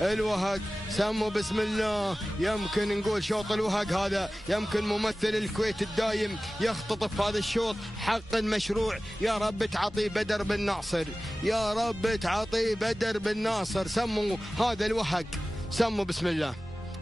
الوهق سموا بسم الله. يمكن نقول شوط الوهق هذا. يمكن ممثل الكويت الدايم يختطف هذا الشوط. حق مشروع يا رب تعطي بدر بن ناصر. يا رب تعطي بدر بن ناصر. سموا هذا الوهق سموا بسم الله.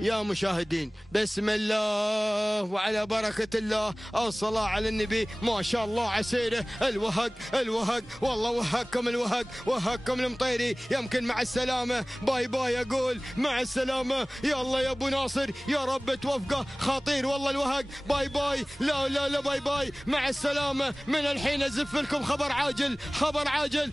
يا مشاهدين بسم الله وعلى بركة الله. الصلاة على النبي ما شاء الله عسيرة. الوهق الوهق والله وهقكم الوهق وهقكم المطيري. يمكن مع السلامة. bye bye أقول مع السلامة. يلا يا أبو ناصر يا رب توفقه. خطير والله الوهق. bye bye لا لا لا bye bye. مع السلامة. من الحين أزف لكم خبر عاجل خبر عاجل.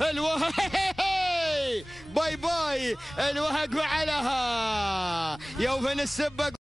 الوهق باي باي. الوهق وعلها يوفن السبق